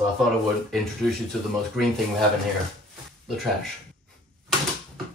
So I thought I would introduce you to the most green thing we have in here, the trash.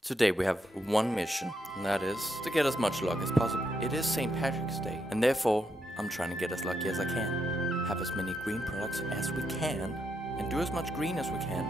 Today we have one mission, and that is to get as much luck as possible. It is St. Patrick's Day, and therefore I'm trying to get as lucky as I can. Have as many green products as we can, and do as much green as we can.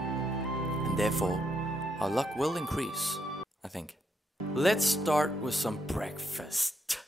And therefore, our luck will increase, I think. Let's start with some breakfast.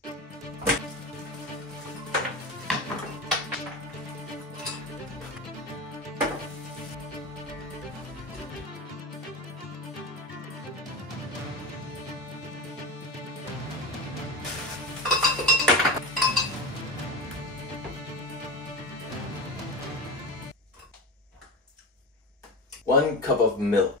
One cup of milk.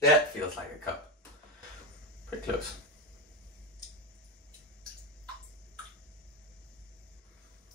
That feels like a cup. Pretty close.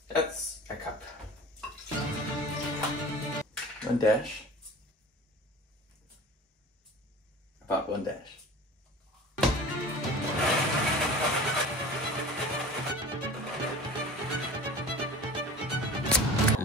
That's a cup. One dash. About one dash.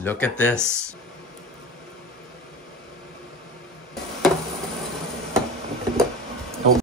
Look at this. Oh.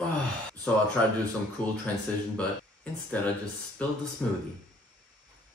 So I'll try to do some cool transition, but instead I just spilled the smoothie.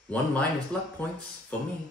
One minus luck points for me.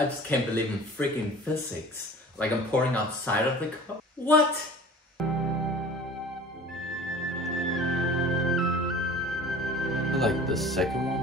I just can't believe in freaking physics. Like I'm pouring outside of the cup. What? I like the second one.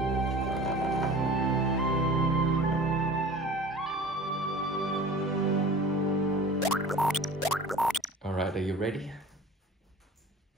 Alright, are you ready?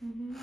Mm-hmm.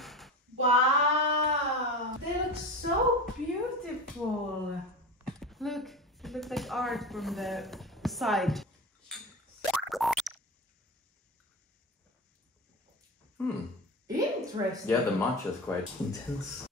Wow! They look so beautiful. Look, it looks like art from the side. Hmm. Interesting. Yeah, the matcha is quite intense.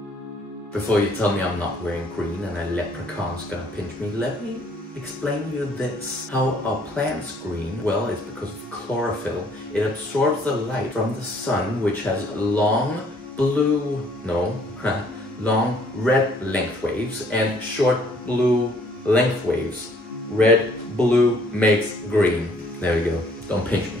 Before you tell me I'm not wearing green and a leprechaun's gonna pinch me, let me explain you this. How are plants green? Well, it's because of chlorophyll. It absorbs the light from the sun, which has long blue, no, long red length waves and short blue length waves. Red, blue makes green. There you go. Don't pinch me.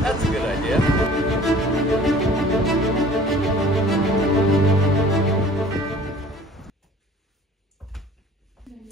That's a good idea.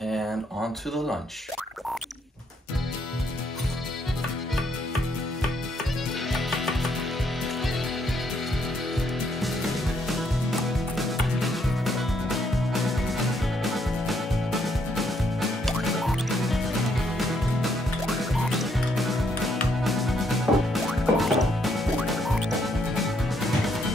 And on to the lunch.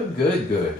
Good, good, good.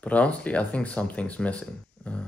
But honestly, I think something's missing. Uh,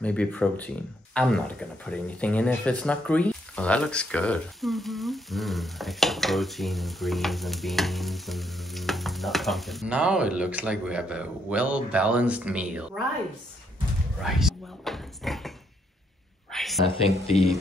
maybe protein. I'm not gonna put anything in if it's not green. Oh, that looks good. Mm-hmm. Mm, extra protein and greens and beans and not pumpkin. Now it looks like we have a well-balanced meal. Rice. Rice. Well balanced. Rice. I think the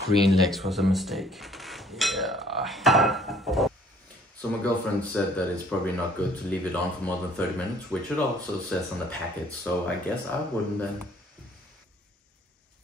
green legs was a mistake. Yeah. So my girlfriend said that it's probably not good to leave it on for more than 30 minutes, which it also says on the packet, so I guess I wouldn't then.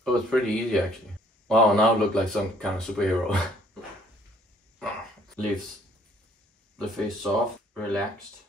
Oh, it's pretty easy actually. Wow, now I look like some kind of superhero. Leaves the face soft, relaxed.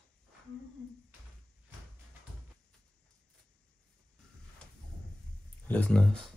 Listen to this.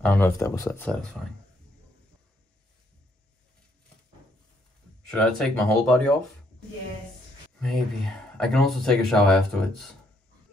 I don't know if that was that satisfying. Should I take my whole body off? Yes. Maybe. I can also take a shower afterwards.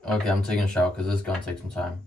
Okay, I'm taking a shower because this is going to take some time.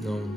No.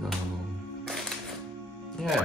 No. Yeah.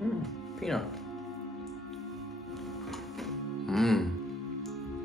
Hmm. peanut.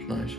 Nice.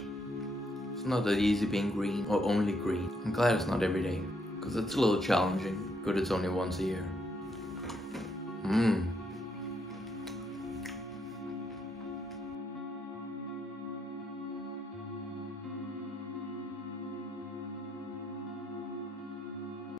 It's not that easy being green or only green. I'm glad it's not every day because it's a little challenging. Good, it's only once a year. Mmm.